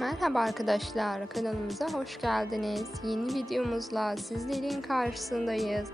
Merhaba arkadaşlar, kanalımıza hoş geldiniz. Yeni videomuzla sizlerin karşısındayız.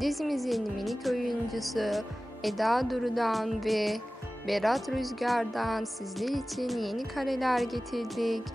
Dizimizin minik oyuncusu Eda Duru'dan ve Berat Rüzgar'dan sizler için yeni kareler getirdik.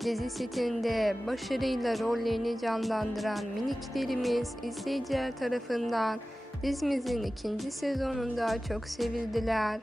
Dizi setinde başarıyla rollerini canlandıran miniklerimiz izleyiciler tarafından dizimizin ikinci sezonunda çok sevildiler.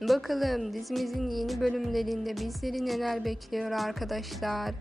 Bakalım dizimizin yeni bölümlerinde bizleri neler bekliyor arkadaşlar.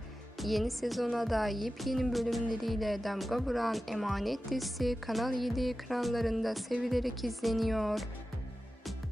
Yeni sezona da yepyeni bölümleriyle damga vuran Emanet dizisi Kanal 7 ekranlarında sevilerek izleniyor.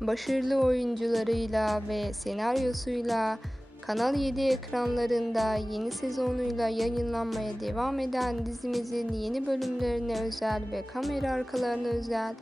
Başarılı oyuncularıyla ve senaryosuyla Kanal 7 ekranlarında yeni sezonuyla yayınlanmaya devam eden dizimizin yeni bölümlerine özel ve kamera arkalarına özel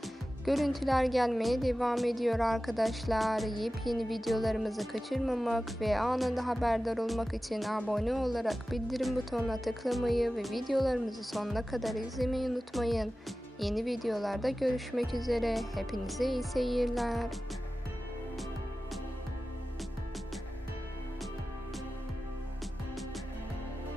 Görüntüler gelmeye devam ediyor arkadaşlar. Yepyeni videolarımızı kaçırmamak ve anında haberdar olmak için abone olarak bildirim butonuna tıklamayı ve videolarımızı sonuna kadar izlemeyi unutmayın. Yeni videolarda görüşmek üzere. Hepinize iyi seyirler.